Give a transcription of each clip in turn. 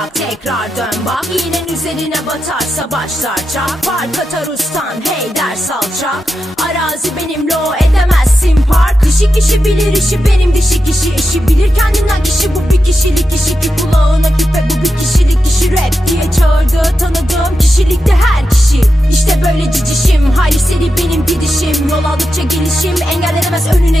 İğnen üzerine batarsa başlar çak. Fark atar ustan hey der salçak Arazi benimle o edemezsin park. Dişi kişi bilir işi benim dişi kişi işi. Bilir kendinden kişi bu bir kişilik işi. Ki kulağına küpe bu bir kişilik kişi Rap diye çağırdı tanıdığım kişilikte her kişi. İşte böyle cicişim hayır seri benim gidişim. Yol aldıkça gelişim engellenemez önüne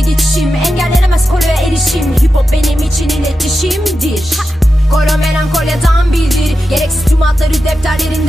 geçişim. Engellenemez koruya erişim. Hip hop benim için iletişimdir Koro melankolyadan bildir. Gereksiz tüm hatları defterlerinden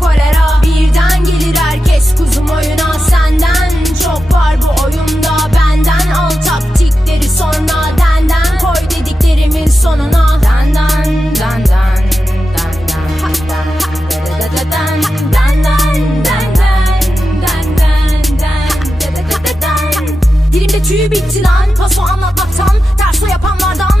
lan Paso anlatmaktan Terso yapanlardan.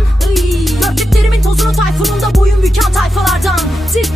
Gördüklerimin tozunu tayfununda Boyun büken tayfalardan.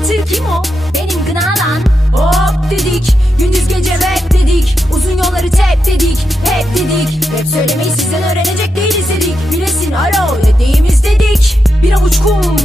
Tık kim o? Benim gınalan Hop dedik Gündüz gece rap dedik. Uzun yolları tep dedik Hep dedik. Rap söylemeyi sizden öğrenecek değiliz dedik. Bilesin alo dediğimiz dedik. Bir avuç kum